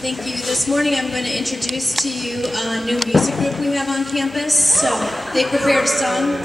Thank you. This morning I'm going to introduce to you a new music group we have on campus. So they prepared a song.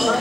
Oh,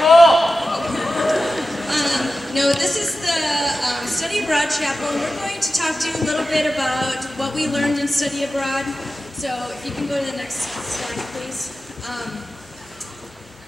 wrong. Um, no, this is the um, Study Abroad Chapel. We're going to talk to you a little bit about what we learned in Study Abroad. So if you can go to the next slide, please. Um,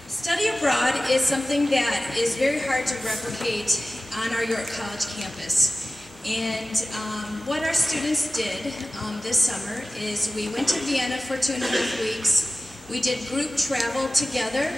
study abroad is something that is very hard to replicate on our York College campus. And um, what our students did um, this summer is we went to Vienna for two and a half weeks. We did group travel together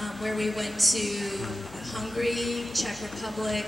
um, where we went to Hungary, Czech Republic,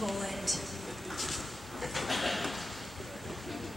Poland.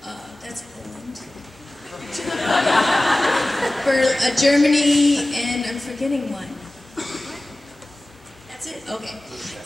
Uh, that's Poland. for uh, Germany, and I'm forgetting one. That's it? Okay.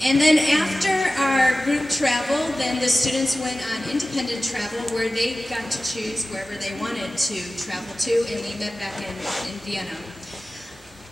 And then after our group travel, then the students went on independent travel where they got to choose wherever they wanted to travel to, and they met back in, in Vienna.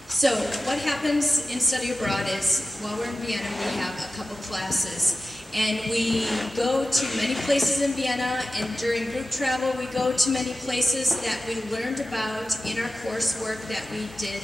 So what happens in study abroad is, while we're in Vienna, we have a couple classes. And we go to many places in Vienna, and during group travel, we go to many places that we learned about in our coursework that we did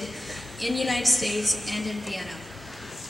in the United States and in Vienna.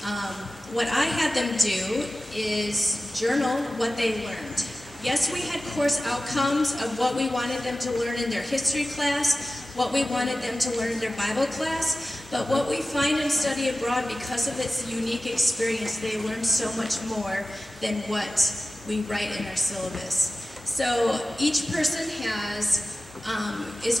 Um, what I had them do is journal what they learned. Yes, we had course outcomes of what we wanted them to learn in their history class, what we wanted them to learn in their Bible class, but what we find in study abroad, because of its unique experience, they learn so much more than what we write in our syllabus. So each person has um, is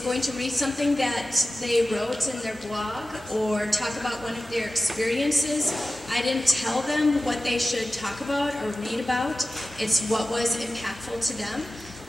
going to read something that they wrote in their blog or talk about one of their experiences. I didn't tell them what they should talk about or read about. It's what was impactful to them.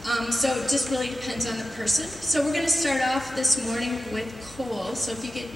Um, so it just really depends on the person. So we're going to start off this morning with Cole. So if you could,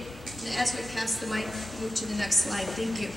as we pass the mic, move to the next slide. Thank you.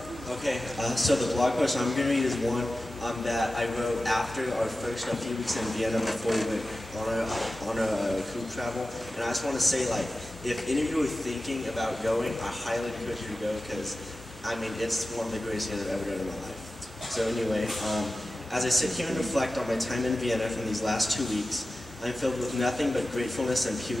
Okay, uh, so the blog post I'm going to read is one um, that I wrote after our first few weeks in Vienna before we went on a, on a group travel. And I just want to say, like, if any of you are thinking about going, I highly encourage you to go because, I mean, it's one of the greatest things I've ever done in my life. So anyway, um, as I sit here and reflect on my time in Vienna from these last two weeks, I'm filled with nothing but gratefulness and pure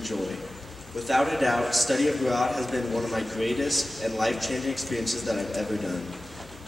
joy. Without a doubt, study abroad has been one of my greatest and life-changing experiences that I've ever done.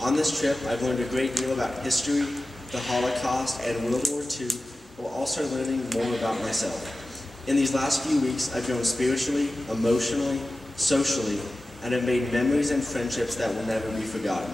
On this trip, I've learned a great deal about history, the Holocaust, and World War II, while also learning more about myself. In these last few weeks, I've grown spiritually, emotionally, socially, and have made memories and friendships that will never be forgotten.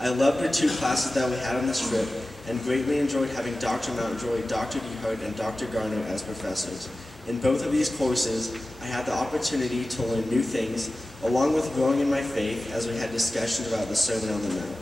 I loved the two classes that we had on this trip, and greatly enjoyed having Dr. Mountjoy, Dr. DeHart, and Dr. Garner as professors. In both of these courses, I had the opportunity to learn new things, along with growing in my faith as we had discussions about the Sermon on the Mount.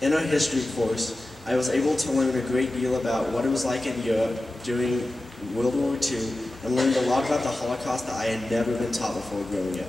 In our history course, I was able to learn a great deal about what it was like in Europe during World War II and learned a lot about the Holocaust that I had never been taught before growing up.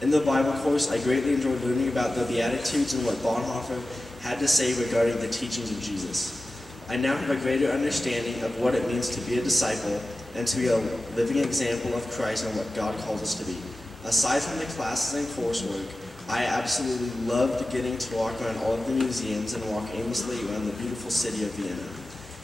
In the Bible course, I greatly enjoyed learning about the Beatitudes and what Bonhoeffer had to say regarding the teachings of Jesus. I now have a greater understanding of what it means to be a disciple and to be a living example of Christ and what God calls us to be. Aside from the classes and coursework, I absolutely loved getting to walk around all of the museums and walk aimlessly around the beautiful city of Vienna.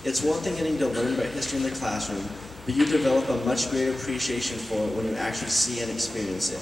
It's one thing getting to learn about history in the classroom, but you develop a much greater appreciation for it when you actually see and experience it.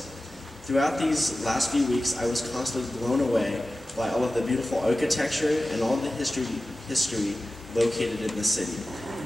Throughout these last few weeks, I was constantly blown away by all of the beautiful architecture and all of the history, history located in the city.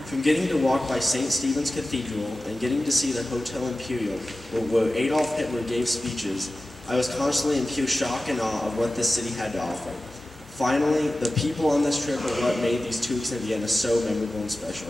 From getting to walk by St. Stephen's Cathedral and getting to see the Hotel Imperial, where Adolf Hitler gave speeches, I was constantly in pure shock and awe of what this city had to offer. Finally, the people on this trip are what made these two weeks in Vienna so memorable and special.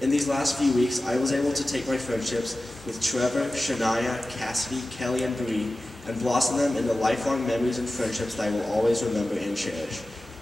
In these last few weeks, I was able to take my friendships with Trevor, Shania, Cassidy, Kelly, and Bree and blossom them into lifelong memories and friendships that I will always remember and cherish.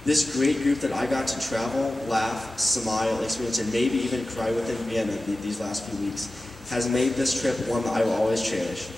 This great group that I got to travel, laugh, smile, experience, and maybe even cry with in Vienna these last few weeks has made this trip one that I will always cherish.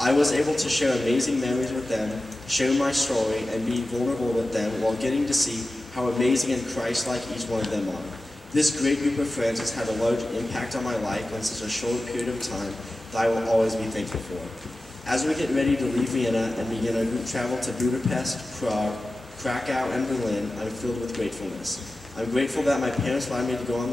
I was able to share amazing memories with them, share my story, and be vulnerable with them while getting to see how amazing and Christ-like each one of them are. This great group of friends has had a large impact on my life in such a short period of time that I will always be thankful for. As we get ready to leave Vienna and begin our group travel to Budapest, Prague, Krakow, and Berlin, I'm filled with gratefulness. I'm grateful that my parents allowed me to go on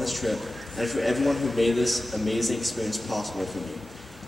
this trip, and for everyone who made this amazing experience possible for me.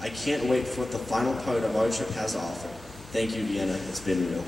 I can't wait for what the final part of our trip has to offer. Thank you, Vienna. It's been real.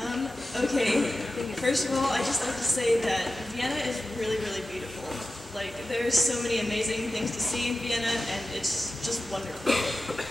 Um, okay. First of all, I just like to say that Vienna is. Like, there's so many amazing things to see in Vienna, and it's just wonderful.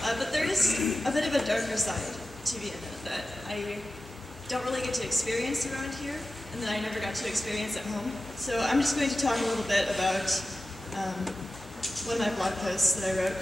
Uh, but there is a bit of a darker side to Vienna that I don't really get to experience around here, and that I never got to experience at home. So I'm just going to talk a little bit about um, one of my blog posts that I wrote.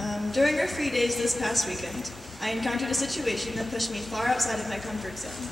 Um, during our free days this past weekend, I encountered a situation that pushed me far outside of my comfort zone.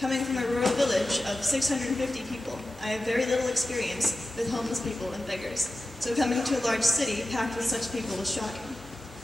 Coming from a rural village of 650 people, I have very little experience with homeless people and beggars, so coming to a large city packed with such people was shocking.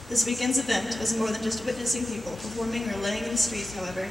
This weekend's event was more than just witnessing people performing or laying in the streets, however,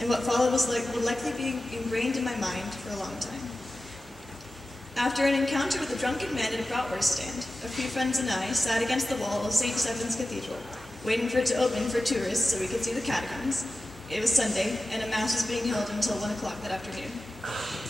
and what followed was like, would likely be ingrained in my mind for a long time. After an encounter with a drunken man at a bratwurst stand, a few friends and I sat against the wall of St. Stephen's Cathedral, waiting for it to open for tourists so we could see the catacombs. It was Sunday, and a mass was being held until 1 o'clock that afternoon.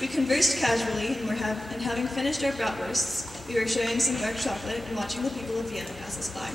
We conversed casually, and, have, and having finished our bratwursts, we were sharing some dark chocolate and watching the people of Vienna pass us by.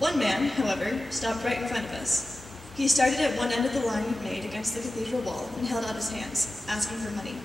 One man, however, stopped right in front of us. He started at one end of the line we'd made against the cathedral wall and held out his hands, asking for money.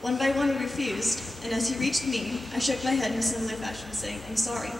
One by one we refused, and as he reached me, I shook my head in a similar fashion, saying, I'm sorry.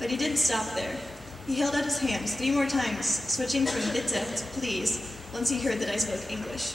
But he didn't stop there. He held out his hands three more times, switching from bitte to please, once he heard that I spoke English.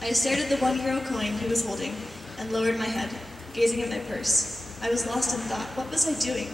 I stared at the one euro coin he was holding and lowered my head, gazing at my purse. I was lost in thought. What was I doing?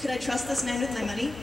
Could I trust this man with my money?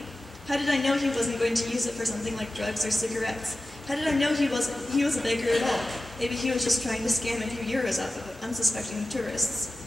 How did I know he wasn't going to use it for something like drugs or cigarettes? How did I know he wasn't he was a beggar at all? Maybe he was just trying to scam a few euros out of unsuspecting tourists.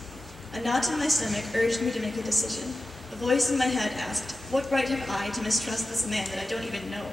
A knot in my stomach urged me to make a decision. A voice in my head asked, What right have I to mistrust this man that I don't even know?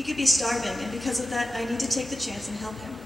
He could be starving, and because of that, I need to take the chance and help him.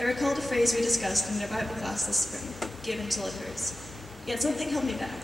I recalled a phrase we discussed in our Bible class this spring, give until it hurts. Yet something held me back.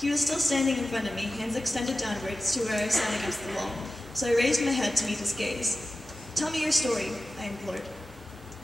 He was still standing in front of me, hands extended downwards to where I sat against the wall, so I raised my head to meet his gaze. Tell me your story, I implored.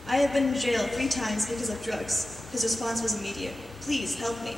I have been in jail three times because of drugs. His response was immediate. Please, help me.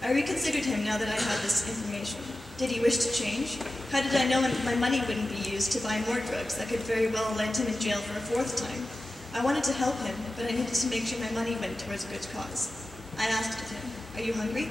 I reconsidered him now that I had this information. Did he wish to change? How did I know my money wouldn't be used to buy more drugs that could very well land him in jail for a fourth time? I wanted to help him, but I needed to make sure my money went towards a good cause. I asked him, Are you hungry?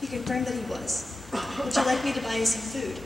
He confirmed that he was. Would you like me to buy you some food?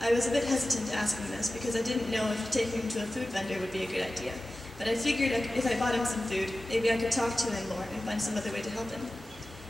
I was a bit hesitant asking this because I didn't know if taking him to a food vendor would be a good idea. But I figured if I bought him some food, maybe I could talk to him more and find some other way to help him.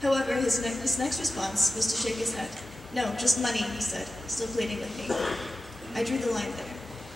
However, his, ne his next response was to shake his head. No, just money, he said, still pleading with me. I drew the line there.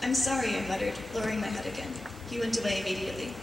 I'm sorry, I muttered, lowering my head again. He went away immediately.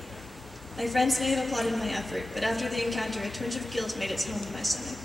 My friends may have applauded my effort, but after the encounter, a twinge of guilt made its home in my stomach.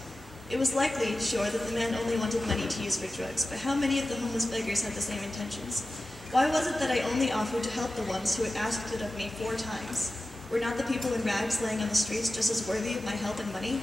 It was likely, sure, that the man only wanted money to use for drugs, but how many of the homeless beggars had the same intentions? Why was it that I only offered to help the ones who had asked it of me four times? Were not the people in rags laying on the streets just as worthy of my help and money?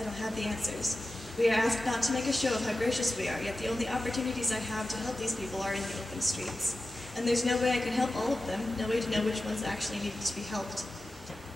I don't have the answers. We are asked not to make a show of how gracious we are, yet the only opportunities I have to help these people are in the open streets. And there's no way I can help all of them, no way to know which ones actually needed to be helped.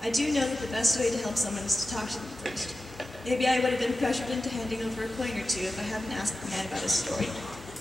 I do know that the best way to help someone is to talk to them first. Maybe I would have been pressured into handing over a coin or two if I hadn't asked the man about his story.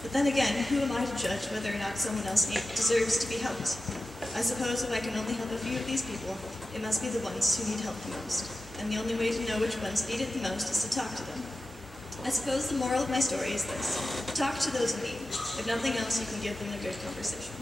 But then again, who am I to judge whether or not someone else deserves to be helped? I suppose if I can only help a few of these people, it must be the ones who need help the most. And the only way to know which ones need it the most is to talk to them. I suppose the moral of my story is this. Talk to those in need. If nothing else, you can give them a good conversation.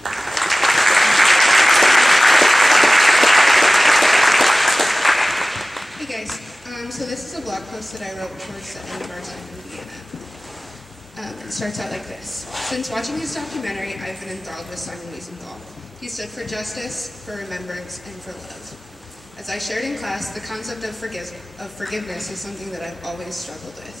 Hey guys, um, so this is a blog post that I wrote towards the end of our time in Vienna. Um, it starts out like this. Since watching his documentary, I've been enthralled with Simon Wiesenthal. He stood for justice, for remembrance, and for love. As I shared in class, the concept of, forgive, of forgiveness is something that I've always struggled with.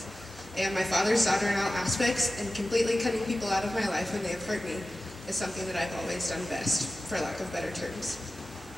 And my father's daughter in all aspects, and completely cutting people out of my life when they have hurt me is something that I've always done best, for lack of better terms.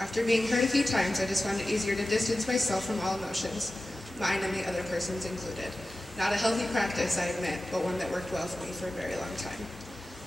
After being hurt a few times, I just found it easier to distance myself from all emotions, mine and the other person's included. Not a healthy practice, I admit, but one that worked well for me for a very long time.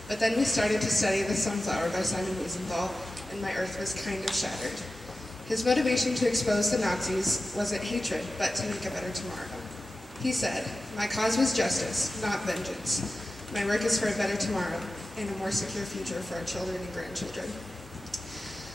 But then we started to study The Sunflower by Simon Wiesenthal, and my earth was kind of shattered. His motivation to expose the Nazis wasn't hatred, but to make a better tomorrow. He said, My cause was justice, not vengeance. My work is for a better tomorrow and a more secure future for our children and grandchildren.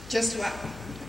Just wow.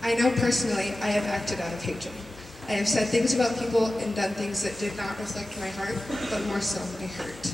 I know personally I have acted out of hatred. I have said things about people and done things that did not reflect my heart, but more so my hurt.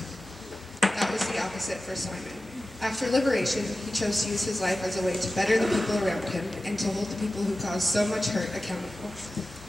That was the opposite for Simon. After liberation, he chose to use his life as a way to better the people around him and to hold the people who caused so much hurt accountable.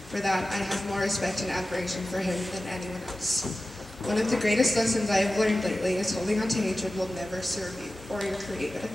For that, I have more respect and admiration for him than anyone else. One of the greatest lessons I have learned lately is holding on to hatred will never serve you or your creator.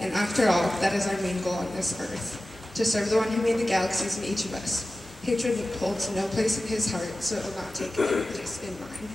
And after all, that is our main goal on this earth, to serve the one who made the galaxies and each of us. Hatred holds no place in his heart, so it will not take any place in mine.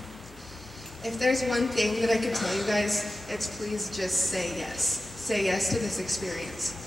If there's one thing that I can tell you guys, it's please just say yes. Say yes to this experience.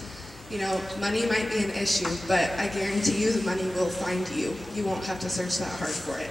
You know, money might be an issue, but I guarantee you the money will find you. You won't have to search that hard for it.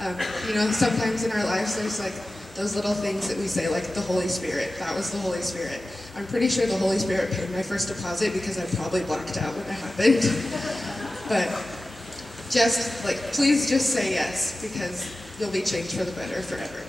Um, you know, sometimes in our lives there's like those little things that we say, like the Holy Spirit. That was the Holy Spirit. I'm pretty sure the Holy Spirit paid my first deposit because I probably blacked out when it happened. but just like, please just say yes because you'll be changed for the better forever.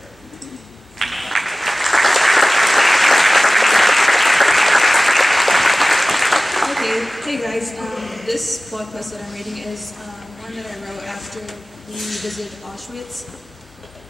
Okay, hey guys, um, this blog post that I'm reading is um, one that I wrote after we visited Auschwitz,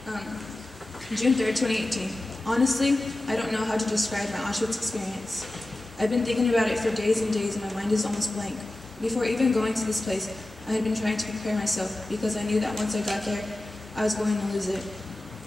um, June 3rd, 2018. Honestly, I don't know how to describe my Auschwitz experience. I've been thinking about it for days and days and my mind is almost blank. Before even going to this place, I had been trying to prepare myself because I knew that once I got there, I was going to lose it.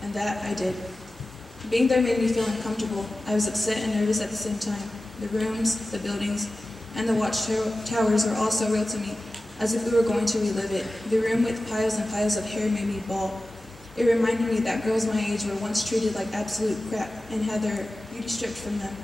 And that I did. Being there made me feel uncomfortable. I was upset and nervous at the same time. The rooms, the buildings, and the watchtowers were all so real to me, as if we were going to relive it. The room with piles and piles of hair made me bawl. It reminded me that girls my age were once treated like absolute crap and had their beauty stripped from them.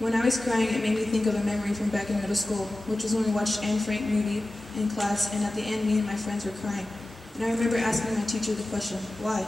When I was crying, it made me think of a memory from back in middle school, which was when we watched Anne Frank movie in class, and at the end, me and my friends were crying. And I remember asking my teacher the question, why?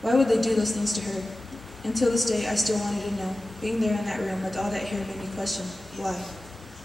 Why would they do those things to her? Until this day, I still wanted to know. Being there in that room with all that hair made me question, why?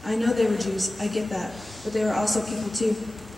I know they were Jews, I get that, but they were also people too,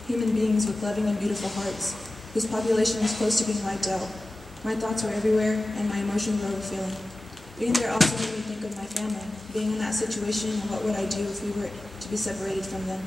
human beings with loving and beautiful hearts, whose population was close to being wiped out. My thoughts were everywhere, and my emotions were overflowing. Being there also made me think of my family, being in that situation and what would I do if we were to be separated from them.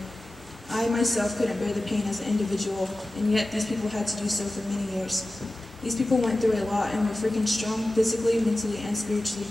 I myself couldn't bear the pain as an individual, and yet these people had to do so for many years. These people went through a lot and were freaking strong physically, mentally, and spiritually.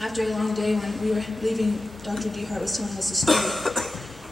After a long day when we were leaving, Dr. Dehart was telling us a story.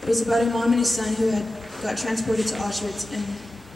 It was about a mom and his son who had got transported to Auschwitz, and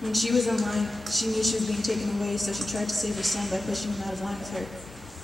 when she was in line, she knew she was being taken away, so she tried to save her son by pushing him out of line with her.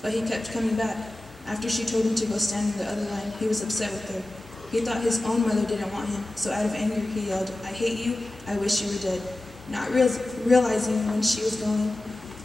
But he kept coming back. After she told him to go stand in the other line, he was upset with her. He thought his own mother didn't want him, so out of anger he yelled, I hate you, I wish you were dead. Not real realizing when she was going,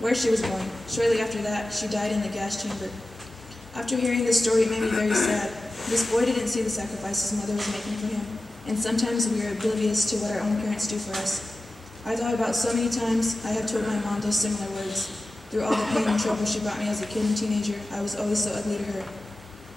where she was going. Shortly after that, she died in the gas chamber. After hearing this story, it made me very sad. This boy didn't see the sacrifice his mother was making for him, and sometimes we are oblivious to what our own parents do for us. I thought about so many times I have told my mom those similar words. Through all the pain and trouble she brought me as a kid and teenager, I was always so ugly to her.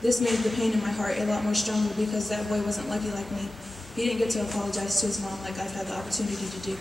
This made the pain in my heart a lot more stronger because that boy wasn't lucky like me. He didn't get to apologize to his mom like I've had the opportunity to do.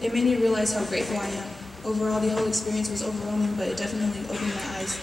It made me realize how grateful I am. Overall, the whole experience was overwhelming, but it definitely opened my eyes.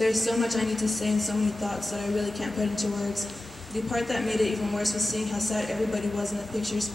There's so much I need to say and so many thoughts that I really can't put into words. The part that made it even worse was seeing how sad everybody was in the pictures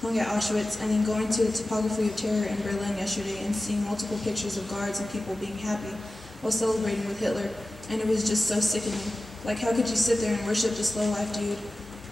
hung at Auschwitz and then going to the topography of terror in Berlin yesterday and seeing multiple pictures of guards and people being happy while celebrating with Hitler. And it was just so sickening. Like, how could you sit there and worship this low-life dude?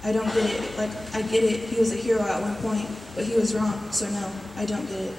I don't get it. Like, I get it. He was a hero at one point, but he was wrong. So no, I don't get it.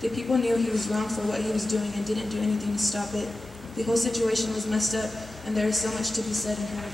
The people knew he was wrong for what he was doing and didn't do anything to stop it. The whole situation was messed up, and there is so much to be said and heard.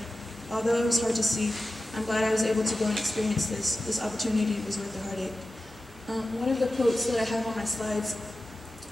Although it was hard to see, I'm glad I was able to go and experience this. This opportunity was worth the heartache. Um, one of the quotes that I have on my slides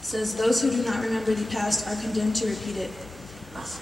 says, those who do not remember the past are condemned to repeat it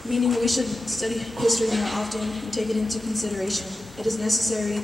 meaning we should study history more often and take it into consideration. It is necessary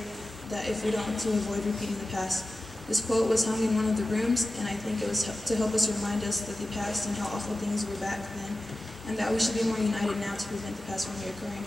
that if we don't, want to avoid repeating the past. This quote was hung in one of the rooms, and I think it was to help us remind us that the past and how awful things were back then, and that we should be more united now to prevent the past from reoccurring.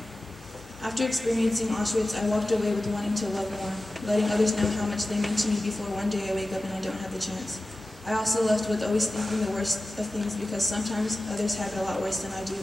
After experiencing Auschwitz, I walked away with wanting to love more, letting others know how much they mean to me before one day I wake up and I don't have the chance. I also left with always thinking the worst of things because sometimes others have it a lot worse than I do.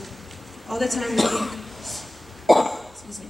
All the time we think, excuse me,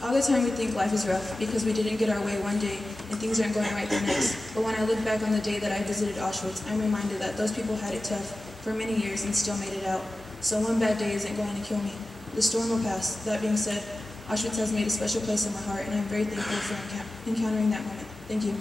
all the time we think life is rough because we didn't get our way one day and things aren't going right the next. But when I look back on the day that I visited Auschwitz, I'm reminded that those people had it tough for many years and still made it out. So one bad day isn't going to kill me. The storm will pass. That being said, Auschwitz has made a special place in my heart, and I'm very thankful for encou- encountering that moment. Thank you.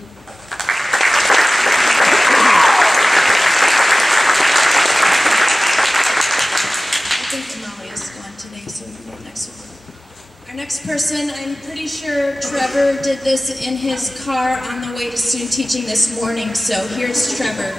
I think Amalia's gone today, so we can go next one. Our next person, I'm pretty sure Trevor did this in his car on the way to student teaching this morning, so here's Trevor.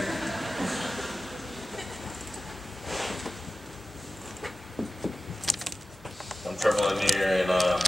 I'm Trevor Lanier, and um,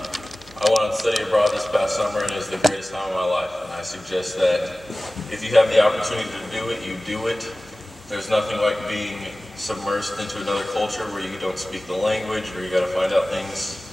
I went on study abroad this past summer, and it was the greatest time of my life. And I suggest that if you have the opportunity to do it, you do it. There's nothing like being submersed into another culture where you don't speak the language, or you got to find out things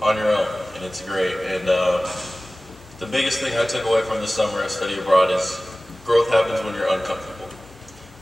on your own, and it's great. And uh, the biggest thing I took away from this summer at study abroad is growth happens when you're uncomfortable.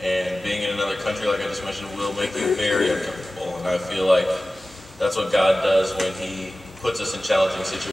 And being in another country, like I just mentioned, will make you very uncomfortable. And I feel like that's what God does when He puts us in challenging situations.